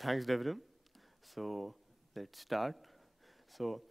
Thanks, Devrim. So let's start. So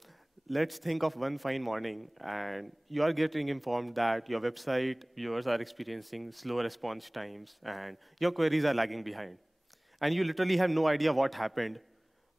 let's think of one fine morning and you are getting informed that your website viewers are experiencing slow response times and your queries are lagging behind. And you literally have no idea what happened.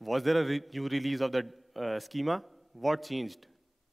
Was there a re new release of the uh, schema? What changed?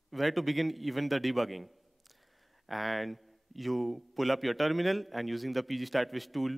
Where to begin even the debugging? And you pull up your terminal and using the pgstatviz tool,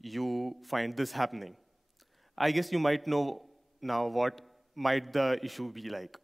you find this happening. I guess you might know now what might the issue be like.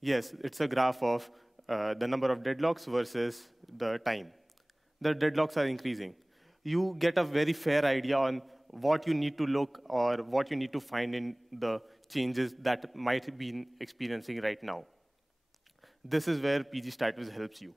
Yes, it's a graph of uh, the number of deadlocks versus the time. The deadlocks are increasing. You get a very fair idea on what you need to look or what you need to find in the changes that might be experiencing right now. This is where pgstatviz helps you.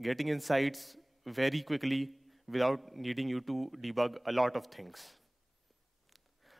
Getting insights very quickly without needing you to debug a lot of things.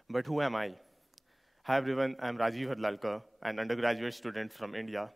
But who am I? Hi everyone, I'm Rajiv Harlalka, an undergraduate student from India,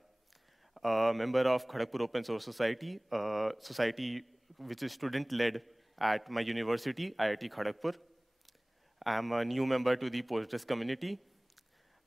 a member of Kharagpur Open Source Society, a society which is student-led at my university, IIT Kharagpur. I'm a new member to the Postgres community.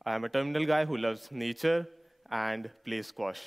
I'm a terminal guy who loves nature and plays squash.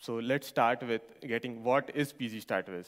So let's start with getting what is pgstatviz.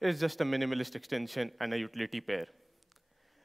It's just a minimalist extension and a utility pair.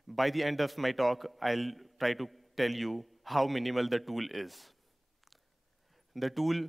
By the end of my talk, I'll try to tell you how minimal the tool is. The tool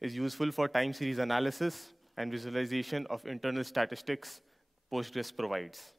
is useful for time series analysis and visualization of internal statistics Postgres provides.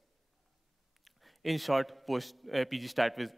In short, Post, uh,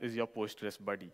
is your Postgres buddy.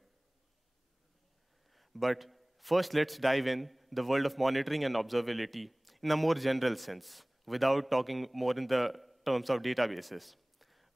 But first, let's dive in the world of monitoring and observability in a more general sense, without talking more in the terms of databases.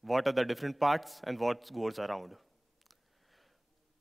What are the different parts and what goes around?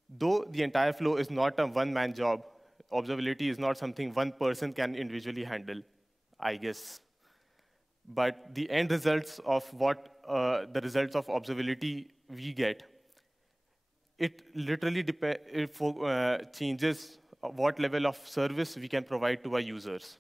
Though the entire flow is not a one-man job, observability is not something one person can individually handle, I guess. But the end results of what uh, the results of observability we get, it literally it uh, changes what level of service we can provide to our users.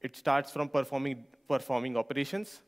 It starts from performing, performing operations.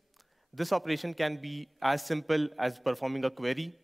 This operation can be as simple as performing a query,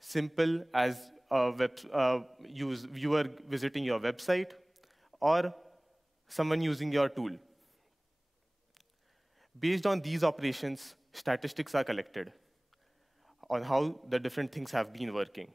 simple as a web, uh, use, viewer visiting your website, or someone using your tool. Based on these operations, statistics are collected on how the different things have been working.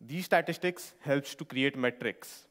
These statistics helps to create metrics.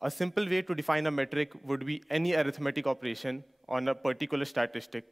A simple way to define a metric would be any arithmetic operation on a particular statistic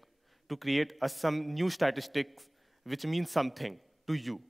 to create a some new statistic which means something to you.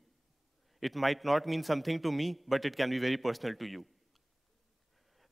It might not mean something to me, but it can be very personal to you.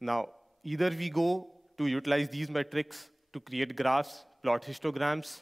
Now, either we go to utilize these metrics to create graphs, plot histograms,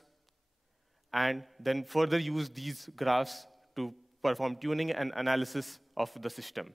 and then further use these graphs to perform tuning and analysis of the system.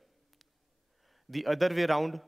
The other way around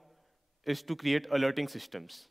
is to create alerting systems.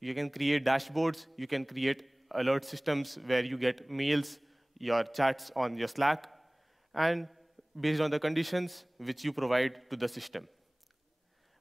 You can create dashboards, you can create alert systems where you get mails, your chats on your Slack, and based on the conditions which you provide to the system.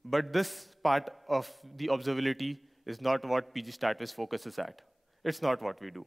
But this part of the observability is not what pgstatviz focuses at. It's not what we do.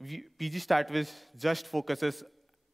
We, just focuses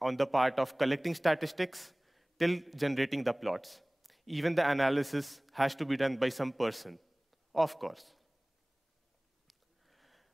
on the part of collecting statistics till generating the plots. Even the analysis has to be done by some person, of course.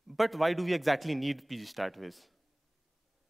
But why do we exactly need pgstatviz?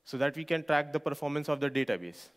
So that we can track the performance of the database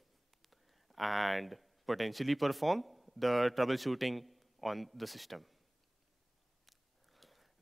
and potentially perform the troubleshooting on the system.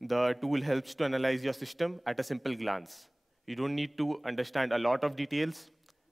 The tool helps to analyze your system at a simple glance. You don't need to understand a lot of details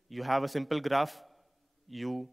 you have a simple graph, you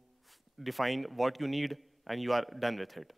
define what you need, and you are done with it.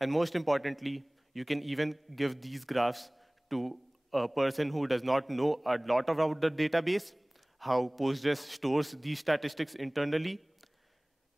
And most importantly, you can even give these graphs to a person who does not know a lot about the database, how Postgres stores these statistics internally.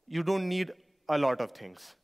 You don't need a lot of things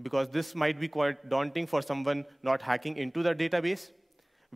because this might be quite daunting for someone not hacking into the database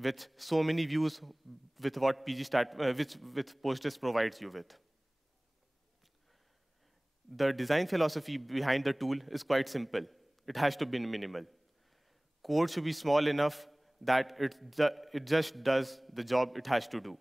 with so many views with what pgstat, uh, which, with Postgres provides you with the design philosophy behind the tool is quite simple. It has to be minimal. Code should be small enough that it, it just does the job it has to do.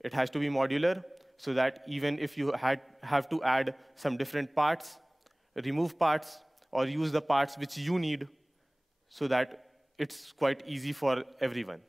It has to be modular so that even if you had, have to add some different parts, remove parts, or use the parts which you need so that it's quite easy for everyone.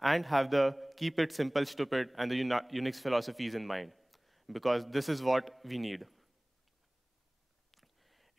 And have the keep it simple, stupid, and the Unix philosophies in mind, because this is what we need.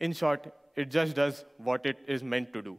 In short, it just does what it is meant to do,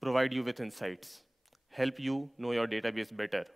provide you with insights, help you know your database better.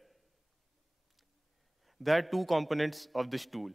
There are two components of this tool.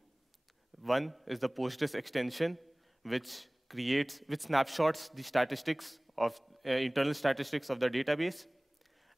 One is the Postgres extension, which creates, which snapshots the statistics of uh, internal statistics of the database,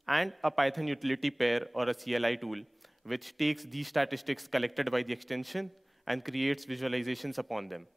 and a Python utility pair or a CLI tool, which takes these statistics collected by the extension and creates visualizations upon them.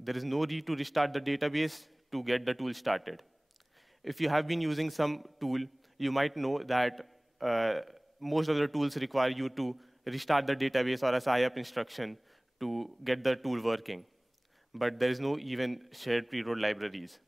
There is no need to restart the database to get the tool started. If you have been using some tool, you might know that uh, most of the tools require you to restart the database or a SIGHUP instruction to get the tool working. But there is no even shared preload libraries.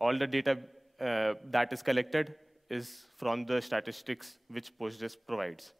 All the data uh, that is collected is from the statistics which Postgres provides.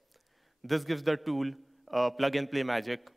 This gives the tool a plug-and-play magic,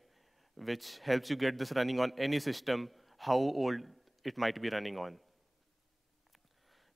which helps you get this running on any system, how old it might be running on.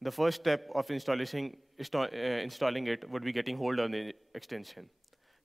The first step of installing, uh, installing it would be getting hold of the extension.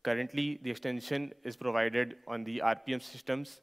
Currently, the extension is provided on the RPM systems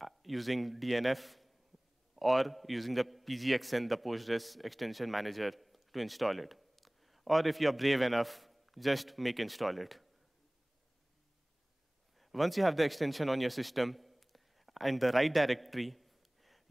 uh, using DNF or using the PGXN, the Postgres extension manager, to install it. Or if you're brave enough, just make install it. Once you have the extension on your system and the right directory,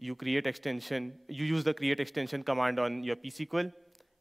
you create extension, you use the create extension command on your psql,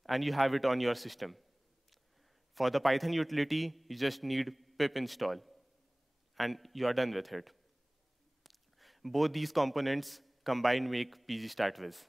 and you have it on your system. For the Python utility, you just need pip install, and you are done with it. Both these components combined make pgstatviz.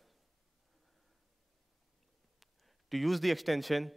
To use the extension,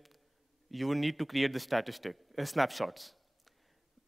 you would need to create the statistic, uh, snapshots.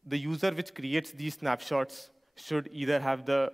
The user which creates these snapshots should either have the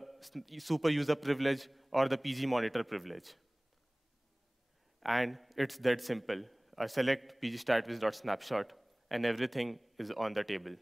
super user privilege or the PG monitor privilege. And it's that simple. I select pgstatviz.snapshot, and everything is on the table.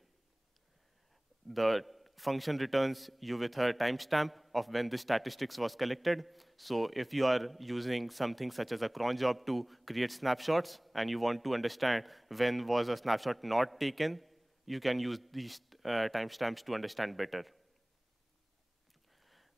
The function returns you with a timestamp of when the statistics was collected. So if you are using something such as a cron job to create snapshots, and you want to understand when was a snapshot not taken, you can use these uh, timestamps to understand better.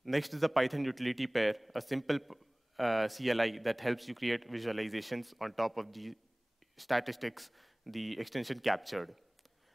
Next is the Python utility pair, a simple uh, CLI that helps you create visualizations on top of the statistics the extension captured.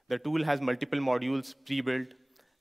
The tool has multiple modules pre-built,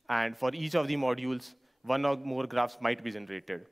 and for each of the modules, one or more graphs might be generated.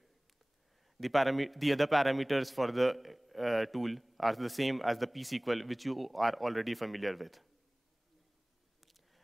The, the other parameters for the uh, tool are the same as the psql, which you are already familiar with.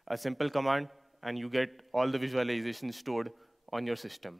A simple command, and you get all the visualizations stored on your system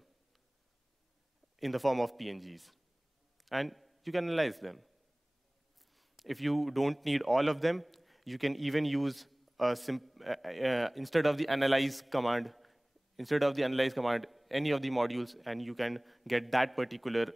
in the form of PNGs. And you can analyze them. If you don't need all of them, you can even use uh, uh, instead of the analyze command, instead of the analyze command, any of the modules, and you can get that particular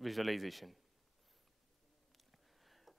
visualization.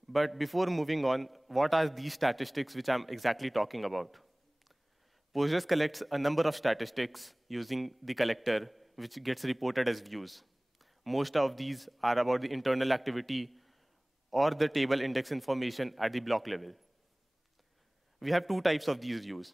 But before moving on, what are these statistics which I'm exactly talking about? Postgres collects a number of statistics using the collector, which gets reported as views. Most of these are about the internal activity or the table index information at the block level. We have two types of these views.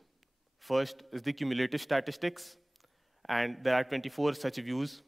First is the cumulative statistics, and there are 24 such views,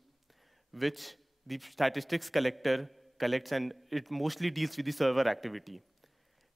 which the statistics collector collects, and it mostly deals with the server activity.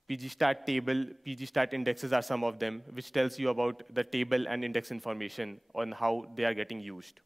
pgstat table, pgstat indexes are some of them, which tells you about the table and index information on how they are getting used.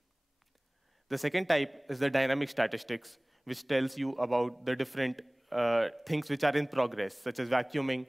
The second type is the dynamic statistics, which tells you about the different uh, things which are in progress, such as vacuuming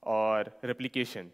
or replication.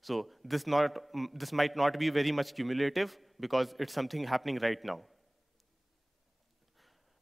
So this, not, this might not be very much cumulative because it's something happening right now.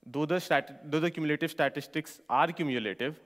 Though the, though the cumulative statistics are cumulative,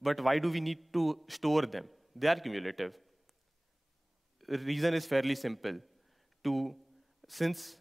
but why do we need to store them? They are cumulative. The reason is fairly simple. To, since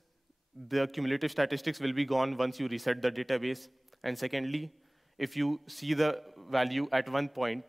the cumulative statistics will be gone once you reset the database. And secondly, if you see the value at one point,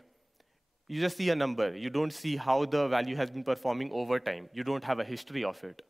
you just see a number. You don't see how the value has been performing over time. You don't have a history of it.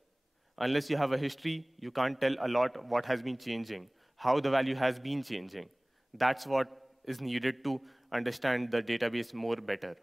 Unless you have a history, you can't tell a lot what has been changing, how the value has been changing. That's what is needed to understand the database more better.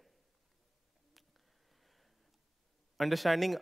Understanding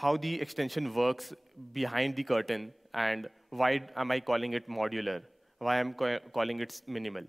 how the extension works behind the curtain and why am I calling it modular, why am I'm calling it minimal.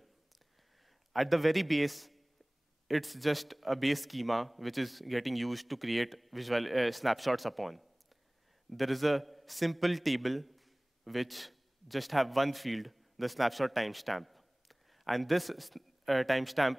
At the very base, it's just a base schema which is getting used to create visual uh, snapshots upon. There is a simple table which just have one field, the snapshot timestamp. And this uh, timestamp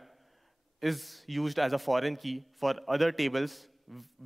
is used as a foreign key for other tables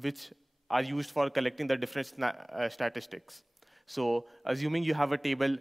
which are used for collecting the different uh, statistics. So assuming you have a table,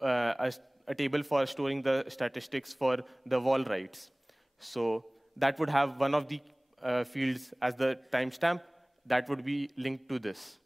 uh, a, a, table for storing the statistics for the WAL writes. So that would have one of the uh, fields as the timestamp that would be linked to this.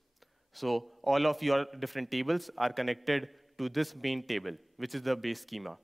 So all of your different tables are connected to this main table, which is the base schema.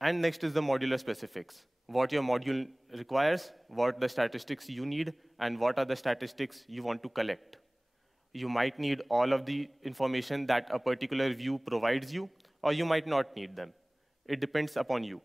And next is the modular specifics. What your module requires, what the statistics you need, and what are the statistics you want to collect. You might need all of the information that a particular view provides you, or you might not need them. It depends upon you.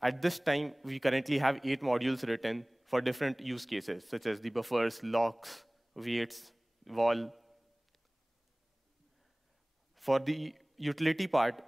At this time, we currently have eight modules written for different use cases, such as the buffers, locks, waits, WAL. For the utility part,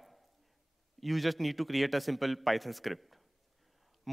you just need to create a simple Python script.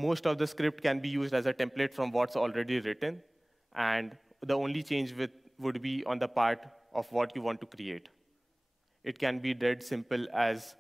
Most of the script can be used as a template from what's already written, and the only change with, would be on the part of what you want to create. It can be dead simple as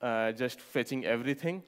uh, just fetching everything.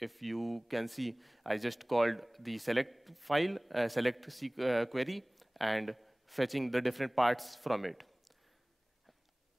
If you can see, I just called the select file, uh, select uh, query, and fetching the different parts from it.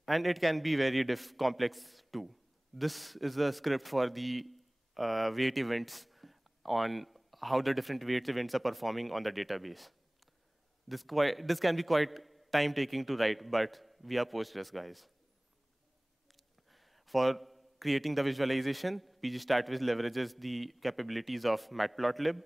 And it can be very complex too. This is a script for the uh, wait events on how the different wait events are performing on the database. This, quite, this can be quite time-taking to write, but we are Postgres guys. For creating the visualization, pgStatViz leverages the capabilities of matplotlib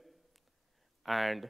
and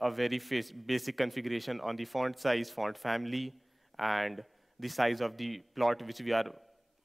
a very basic configuration on the font size, font family, and the size of the plot which we, are,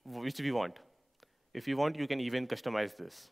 which we want. If you want, you can even customize this.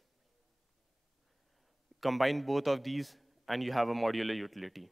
Combine both of these, and you have a modular utility.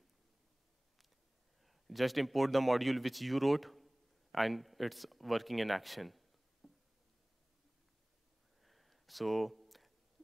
Just import the module which you wrote, and it's working in action. So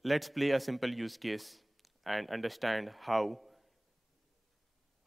let's play a simple use case and understand how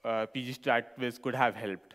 uh, pgStatViz could have helped.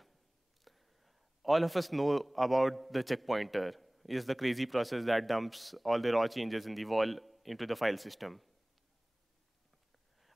All of us know about the checkpointer is the crazy process that dumps all the raw changes in the WAL into the file system.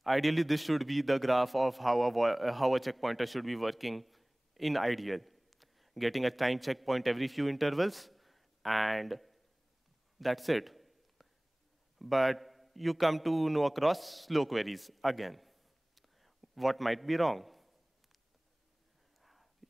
Ideally, this should be the graph of how a, how a checkpointer should be working in ideal, getting a time checkpoint every few intervals, and that's it. But you come to know across slow queries again. What might be wrong?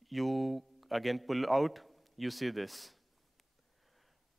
You again pull out, you see this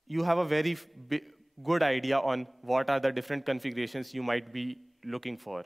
you have a very good idea on what are the different configurations you might be looking for.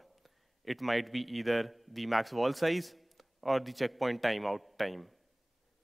It might be either the max WAL size or the checkpoint timeout time.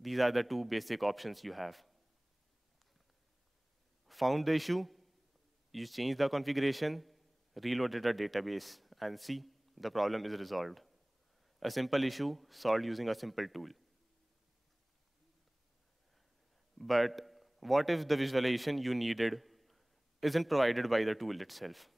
These are the two basic options you have. Found the issue, you change the configuration, reloaded a database, and see, the problem is resolved. A simple issue solved using a simple tool. But what if the visualization you needed isn't provided by the tool itself?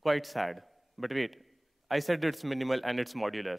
Quite sad. But wait, I said it's minimal and it's modular.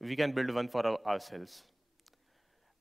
We can build one for ourselves.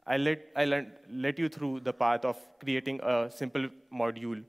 I let, I let, you through the path of creating a simple module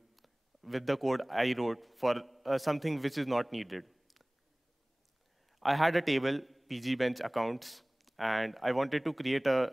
with the code I wrote for uh, something which is not needed. I had a table, pgbench accounts, and I wanted to create a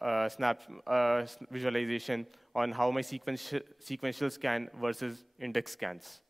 uh, snap uh, visualization on how my sequential, sequential scan versus index scans.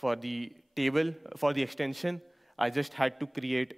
For the table, for the extension, I just had to create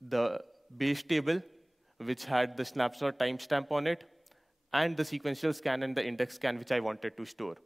the base table, which had the snapshot timestamp on it, and the sequential scan and the index scan, which I wanted to store.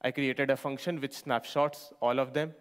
I created a function which snapshots all of them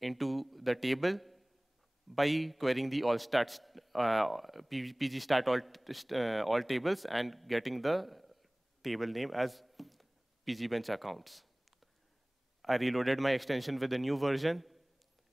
into the table by querying the all stats, uh, pgstat all, uh, all tables and getting the table name as pgbench accounts. I reloaded my extension with a new version,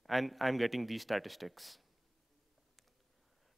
and I'm getting these statistics.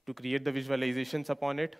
To create the visualizations upon it,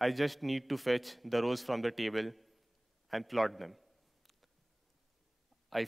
I just need to fetch the rows from the table and plot them. I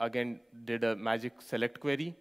again did a magic select query,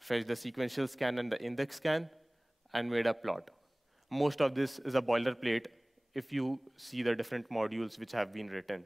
fetched the sequential scan and the index scan, and made a plot. Most of this is a boilerplate if you see the different modules which have been written.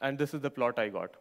And this is the plot I got.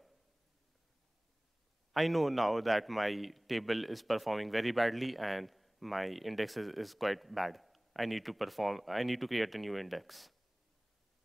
I know now that my table is performing very badly and my index is, is quite bad. I need to perform, I need to create a new index.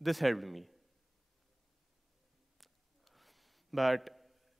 This helped me. But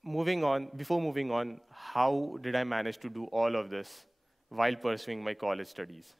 moving on, before moving on, how did I manage to do all of this while pursuing my college studies?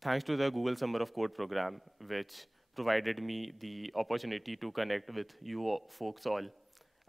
Thanks to the Google Summer of Code program, which provided me the opportunity to connect with you folks all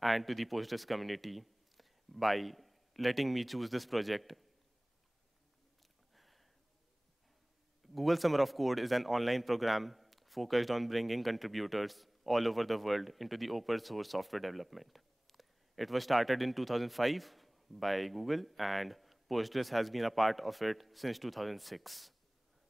and to the Postgres community by letting me choose this project. Google Summer of Code is an online program focused on bringing contributors all over the world into the open source software development. It was started in 2005 by Google, and Postgres has been a part of it since 2006.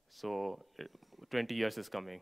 So 20 years is coming.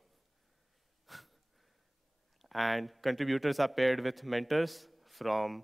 And contributors are paired with mentors from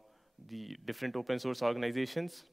the different open source organizations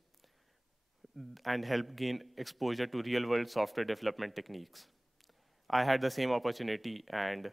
and help gain exposure to real world software development techniques. I had the same opportunity and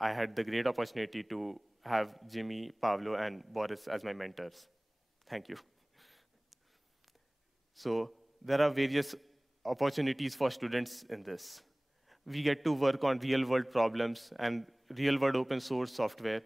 I had the great opportunity to have Jimmy, Pablo, and Boris as my mentors. Thank you. So there are various opportunities for students in this. We get to work on real world problems and real world open source software,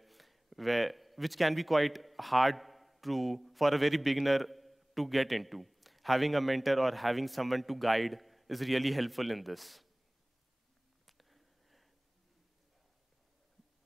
where, which can be quite hard to, for a very beginner to get into. Having a mentor or having someone to guide is really helpful in this.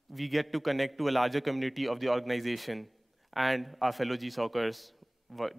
We get to connect to a larger community of the organization and our fellow GSOCers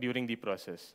during the process.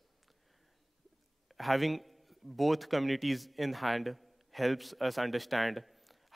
Having both communities in hand helps us understand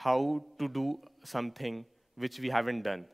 how to do something which we haven't done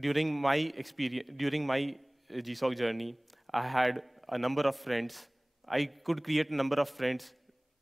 during my experience, during my uh, GSOC journey, I had a number of friends. I could create a number of friends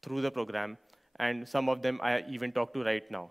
through the program, and some of them I even talk to right now.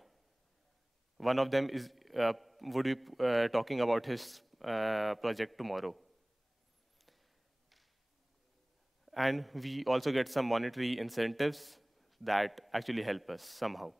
One of them is uh, would be uh, talking about his uh, project tomorrow. And we also get some monetary incentives that actually help us somehow.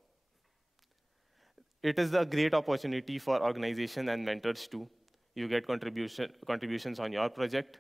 It is a great opportunity for organization and mentors too. You get contribution, contributions on your project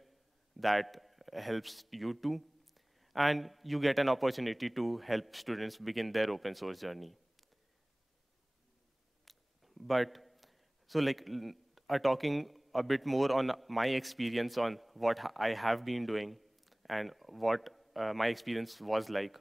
that helps you too. And you get an opportunity to help students begin their open source journey. But so like are talking a bit more on my experience on what I have been doing and what uh, my experience was like.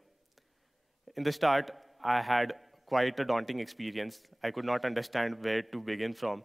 In the start, I had quite a daunting experience. I could not understand where to begin from.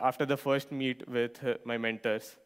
After the first meet with uh, my mentors,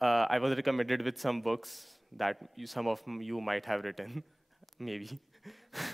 uh, I was recommended with some books that you, some of you might have written, maybe.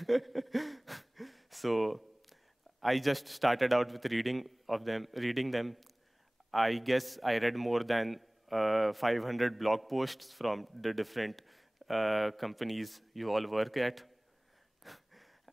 so I just started out with reading of them, reading them. I guess I read more than uh, 500 blog posts from the different uh, companies you all work at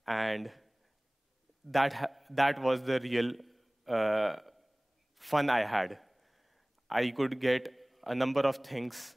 and that, that was the real uh, fun I had. I could get a number of things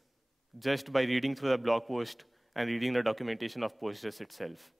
just by reading through the blog post and reading the documentation of Postgres itself.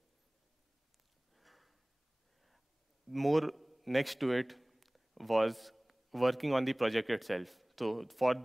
More next to it was working on the project itself. So for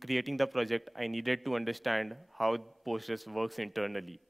creating the project, I needed to understand how Postgres works internally.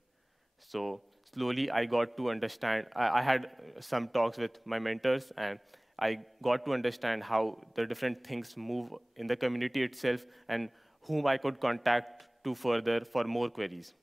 So slowly I got to understand, I, I had some talks with my mentors, and I got to understand how the different things move in the community itself and whom I could contact to further for more queries.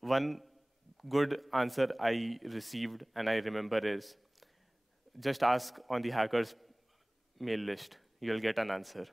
One good answer I received and I remember is just ask on the hacker's mail list. You'll get an answer.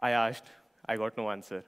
I asked, I got no answer.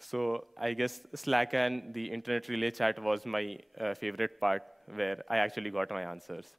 so I guess Slack and the internet relay chat was my uh, favorite part where I actually got my answers.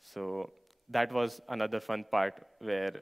So that was another fun part where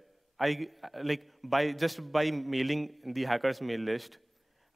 I, like, by just by mailing the hacker's mail list,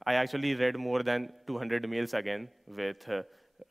I actually read more than 200 mails again with uh,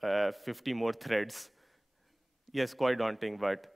uh, 50 more threads. Yes, quite daunting, but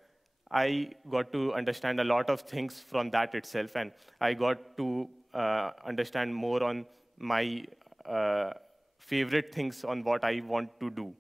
I got to understand a lot of things from that itself, and I got to uh, understand more on my uh, favorite things on what I want to do.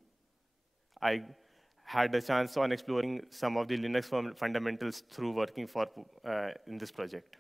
I had a chance on exploring some of the Linux fundamentals through working for uh, in this project.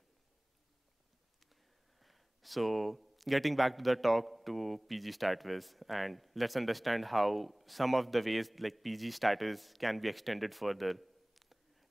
So getting back to the talk to PG StatViz, and let's understand how some of the ways like PG StatViz can be extended further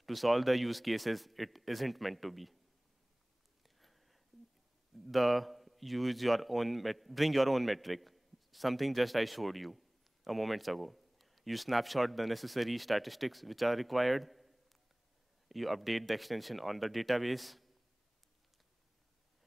to solve the use cases it isn't meant to be. The use your own, bring your own metric, something just I showed you a moment ago. You snapshot the necessary statistics which are required. You update the extension on the database.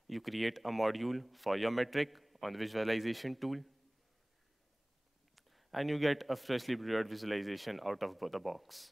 You create a module for your metric on the visualization tool. And you get a freshly brewed visualization out of the box.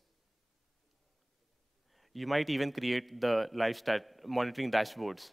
You might even create the live stat monitoring dashboards.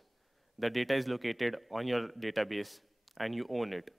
The data is located on your database, and you own it.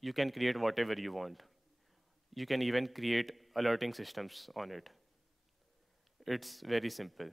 You can create whatever you want. You can even create alerting systems on it. It's very simple.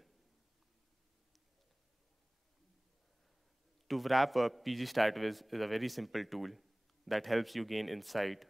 To wrap up, PG StatViz is a very simple tool that helps you gain insight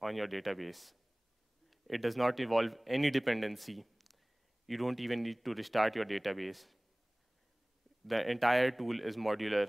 on your database. It does not involve any dependency. You don't even need to restart your database. The entire tool is modular.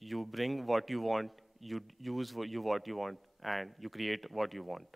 You bring what you want, you use what you, what you want, and you create what you want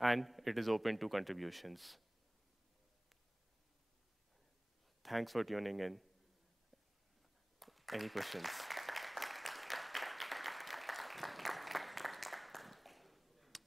and it is open to contributions. Thanks for tuning in. Any questions?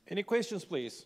Any questions, please?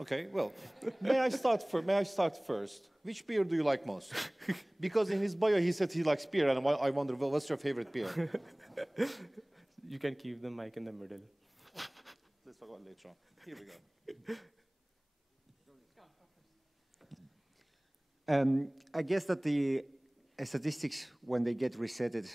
Okay, well, may I start for, May I start first? Which beer do you like most? because in his bio he said he likes beer, and I wonder, well, what's your favorite beer? you can keep the mic in the middle let's talk about later on. Here we go. Um, I guess that the statistics, when they get resetted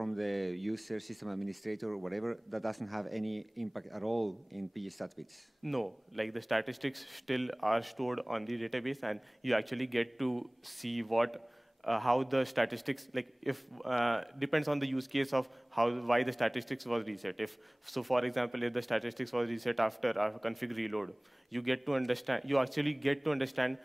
from the user, system administrator, or whatever, that doesn't have any impact at all in PG bits. No, like the statistics still are stored on the database, and you actually get to see what uh, how the statistics, like if, uh, depends on the use case of how, why the statistics was reset. If, so for example, if the statistics was reset after a config reload, you get to understand, you actually get to understand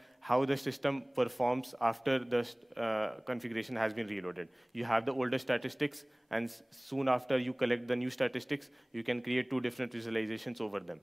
how the system performs after the uh, configuration has been reloaded. You have the older statistics, and soon after you collect the new statistics, you can create two different visualizations over them.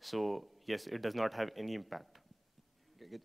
So yes, it does not have any impact.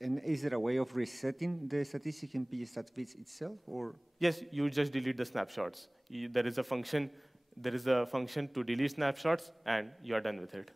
And is there a way of resetting the statistic in pgstat itself, or? Yes, you just delete the snapshots. You, there is a function. There is a function to delete snapshots, and you are done with it.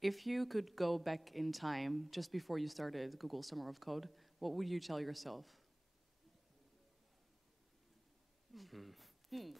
If you could go back in time, just before you started Google Summer of Code, what would you tell yourself? Hmm. Hmm.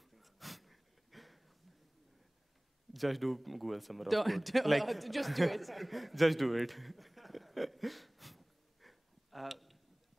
Just do Google Summer of Don't, Code. Do, like, uh, just do it. just do it. uh,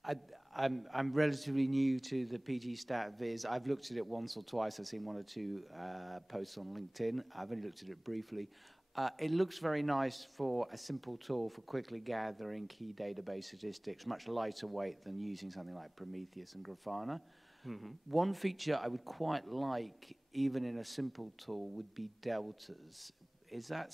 I, I'm, I'm relatively new to the PG Stat Viz. I've looked at it once or twice. I've seen one or two uh, posts on LinkedIn. I've only looked at it briefly. Uh, it looks very nice for a simple tool for quickly gathering key database statistics, much lighter weight than using something like Prometheus and Grafana. Mm-hmm. One feature I would quite like, even in a simple tool, would be deltas. Is that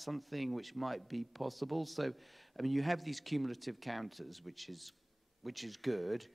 something which might be possible? So, I mean, you have these cumulative counters, which is, which is good.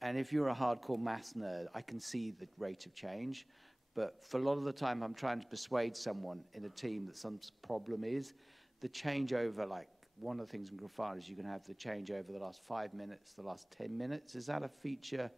And if you're a hardcore math nerd, I can see the rate of change. But for a lot of the time, I'm trying to persuade someone in a team that some problem is the changeover, like one of the things in Grafana is you can have the changeover the last five minutes, the last 10 minutes. Is that a feature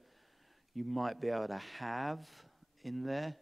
you might be able to have in there?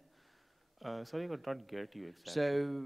Uh, sorry, I could not get you exactly. So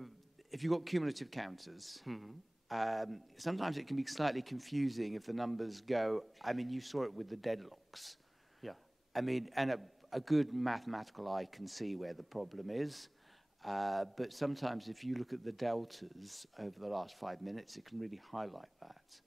if you've got cumulative counters, Mhm. um, sometimes it can be slightly confusing if the numbers go. I mean, you saw it with the deadlocks. Yeah. I mean, and a, a good mathematical eye can see where the problem is. Uh, but sometimes if you look at the deltas over the last five minutes, it can really highlight that.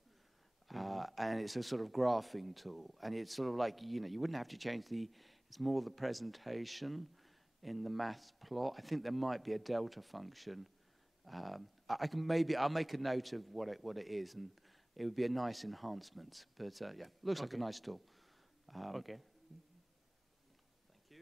Uh, and it's a sort of graphing tool. And it's sort of like, you know, you wouldn't have to change the, it's more the presentation in the math plot. I think there might be a delta function. Um, I, I can maybe, I'll make a note of what it, what it is, and it would be a nice enhancement. But uh, yeah, looks like a nice tool. Um, okay. Thank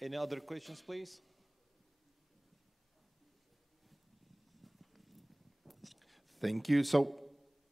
you. Any other questions, please? Thank you. So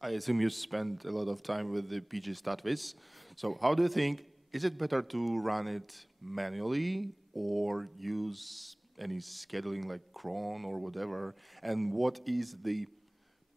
I assume you spend a lot of time with the PG StatViz. So how do you think, is it better to run it manually or use any scheduling like cron or whatever? And what is the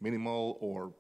minimal or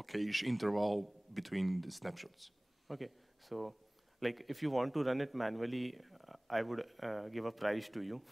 okayish interval between the snapshots? Okay, so like if you want to run it manually, I would uh, give a prize to you.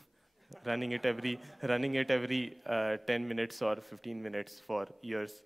running it every running it every uh, 10 minutes or 15 minutes for years.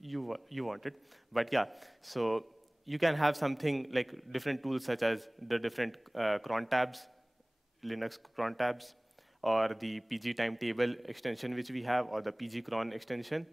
You you want it, but yeah. So you can have something like different tools such as the different uh, cron tabs, Linux cron tabs, or the PG timetable extension which we have, or the PG cron extension,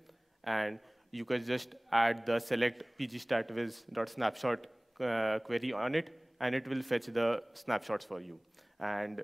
and you could just add the select pgstatviz.snapshot uh, query on it, and it will fetch the snapshots for you. And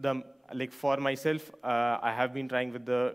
the like for myself, uh, I have been trying with the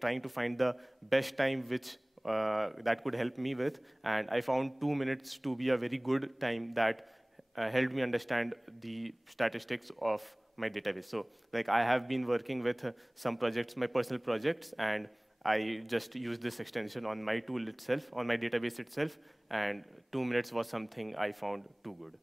trying to find the best time which uh, that could help me with, and I found two minutes to be a very good time that uh, helped me understand the statistics of my database. So, like I have been working with uh, some projects, my personal projects, and I just use this extension on my tool itself, on my database itself, and two minutes was something I found too good.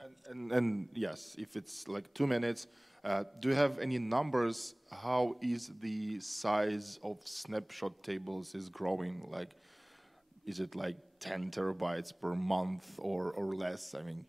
And, and, and yes, if it's like two minutes, uh, do you have any numbers? How is the size of snapshot tables is growing? Like, is it like 10 terabytes per month or, or less? I mean,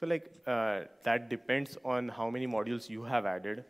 So like uh, that depends on how many modules you have added.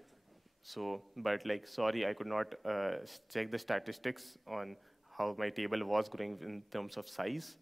So, but like, sorry, I could not uh, check the statistics on how my table was growing in terms of size.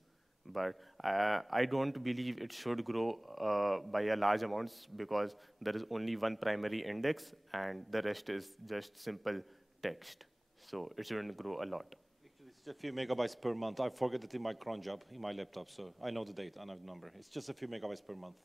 But uh, I don't believe it should grow uh, by a large amounts because there is only one primary index and the rest is just simple text. So it shouldn't grow a lot. Actually, it's just a few megabytes per month. I forget it in my cron job, in my laptop, so I know the date, I know the number. It's just a few megabytes per month,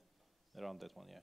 around that one, yeah.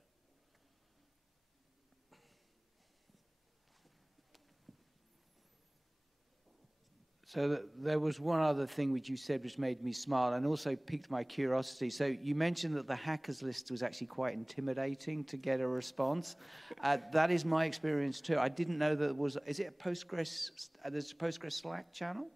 So th- there was one other thing which you said which made me smile and also piqued my curiosity. So you mentioned that the hackers list was actually quite intimidating to get a response. Uh, that is my experience too. I didn't know that was. Is it a Postgres? Uh, there's a Postgres Slack channel,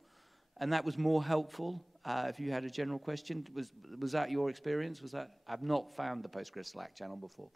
and that was more helpful. Uh, if you had a general question, was was that your experience? Was that I've not found the Postgres Slack channel before.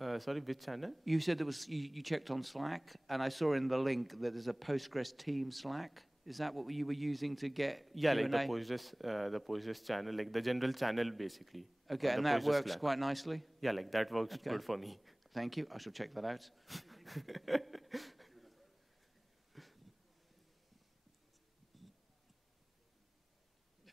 Uh, sorry, which channel? You said there was you, you checked on Slack, and I saw in the link that there's a Postgres team Slack. Is that what you were using to get? Yeah, like the Q&A? Postgres, uh, the Postgres channel, like the general channel basically. Okay, and that Postgres works Slack. quite nicely. Yeah, like that works Okay. good for me. Thank you. I shall check that out.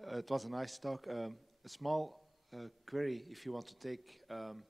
Uh, it was a nice talk. Um, a small uh, query, if you want to take um,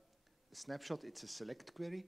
a snapshot, it's a select query.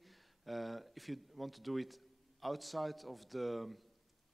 Uh, if you want to do it outside of the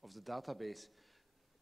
of the database,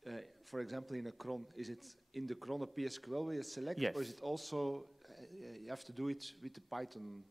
uh, for example, in a cron, is it in the cron a PSQL way a select, or is it also uh, you have to do it with the Python?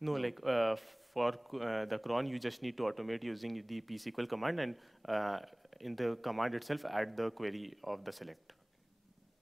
No, No. like uh, for uh, the cron, you just need to automate using the psql command, and uh, in the command itself, add the query of the select.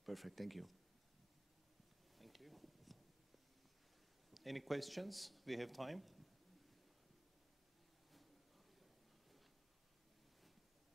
Perfect. Thank you. Thank you. Any questions? We have time.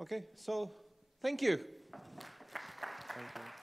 Okay, so thank you. Thank you.